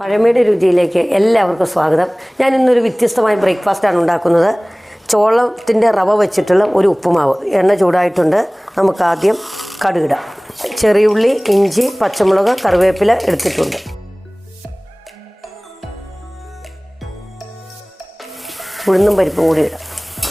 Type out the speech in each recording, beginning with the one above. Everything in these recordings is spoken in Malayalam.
പഴമയുടെ രുചിയിലേക്ക് എല്ലാവർക്കും സ്വാഗതം. ഞാൻ ഇന്നൊരു വ്യത്യസ്തമായ ബ്രേക്ക്ഫാസ്റ്റാണ് ഉണ്ടാക്കുന്നത്. ചോളത്തിന്റെ റവ വെച്ചിട്ടുള്ള ഒരു ഉപ്പുമാവ്. എണ്ണ ചൂടായിട്ടുണ്ട്. നമുക്ക് ആദ്യം കടുകിടാം. ചെറിയുള്ളി ഇഞ്ചി പച്ചമുളക് കറിവേപ്പില എടുത്തിട്ടുണ്ട്. ഉഴുന്നും പരിപ്പും കൂടി ഇടാം.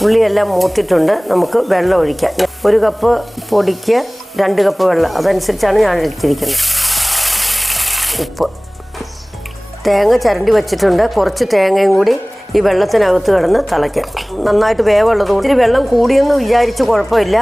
ഉള്ളിയെല്ലാം മൂത്തിട്ടുണ്ട്. നമുക്ക് വെള്ളം ഒഴിക്കാം. ഒരു കപ്പ് പൊടിക്ക് രണ്ട് കപ്പ് വെള്ളം. അതനുസരിച്ചാണ് ഞാൻ എടുത്തിരിക്കുന്നത്. ഉപ്പ്. തേങ്ങ ചരണ്ടി വെച്ചിട്ടുണ്ട്. കുറച്ച് തേങ്ങയും കൂടി ഈ വെള്ളത്തിനകത്ത് കിടന്ന് തിളയ്ക്കാം. നന്നായിട്ട് വേവുള്ളത് കൊണ്ട് ഇത്തിരി വെള്ളം കൂടിയെന്ന് വിചാരിച്ച് കുഴപ്പമില്ല.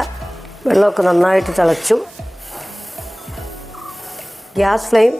വെള്ളമൊക്കെ നന്നായിട്ട് തിളച്ചു. ഗ്യാസ് ഫ്ലെയിം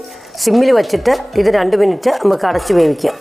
സിമ്മിൽ വച്ചിട്ട് ഇത് രണ്ട് മിനിറ്റ് നമുക്ക് അടച്ച് വേവിക്കാം.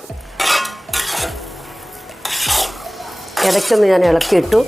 ഇടയ്ക്കൊന്ന് ഞാൻ ഇളക്കിയിട്ടു.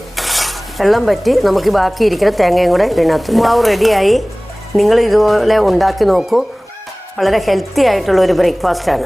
വെള്ളം പറ്റി നമുക്ക് ബാക്കി ഇരിക്കുന്ന തേങ്ങയും കൂടെ ഇതിനകത്ത് മാവ് റെഡിയായി. നിങ്ങൾ ഇതുപോലെ ഉണ്ടാക്കി നോക്കൂ. വളരെ ഹെൽത്തി ആയിട്ടുള്ള ഒരു ബ്രേക്ക്ഫാസ്റ്റാണ്.